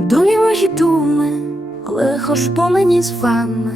Думі мої думи, лихо ж по мені з вами,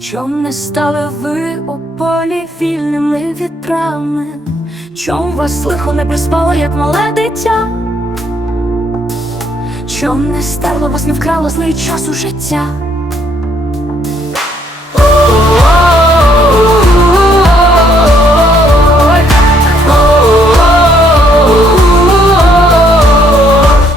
чом не стали ви у полі вільними вітрами, чом вас лихо не приспало, як мале дитя, чом не стерло вас, не вкрало злий час у життя.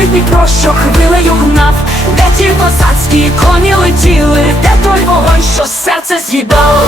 Той Дніпро, що хвилею гнав, де ті козацькі коні летіли, де той вогонь, що серце з'їдав.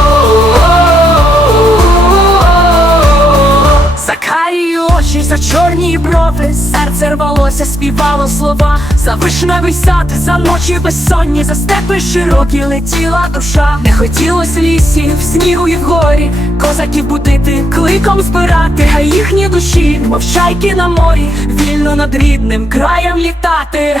Чорні брови, серце рвалося, співало слова, за вишневий сад, за ночі безсонні, за степи широкі летіла душа. Не хотілось в лісі, в снігу і горі, козаків будити, кликом збирати, а їхні душі, мов чайки на морі, вільно над рідним краєм літати.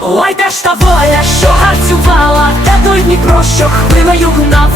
Ой, де ж та воля, що гарцювала, де той Дніпро, що хвилею гнав,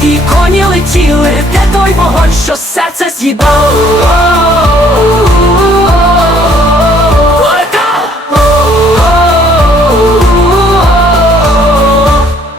козацькі коні летіли, де той вогонь, що серце з'їдав.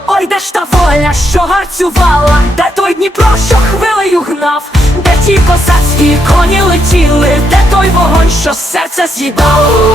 Ой, де ж та воля, що гарцювала, де той Дніпро, що хвилею гнав, де ті козацькі коні летіли, де той вогонь, що серце з'їдав.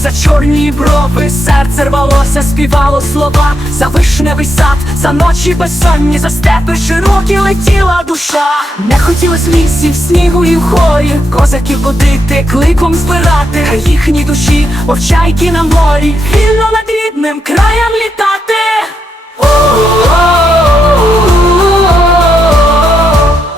За чорні брови, серце рвалося, співало слова, за вишневий сад, за ночі безсонні, за степи широкі летіла душа. Не хотілось в снігу і в хорі, козаків будити, кликом збирати, а їхні душі, овчайки на морі, вільно над рідним краєм літати.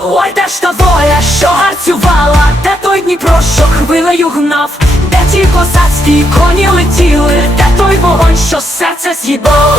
Ой, де ж та воля, що гарцювала, де той Дніпро, що хвилею гнав, ті козацькі коні летіли, де той вогонь, що серце з'їдав.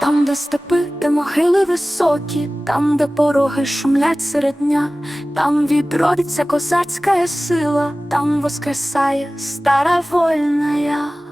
Там, де степи, де могили високі, там, де пороги шумлять серед дня, там відродиться козацька сила, там воскресає стара вольна я.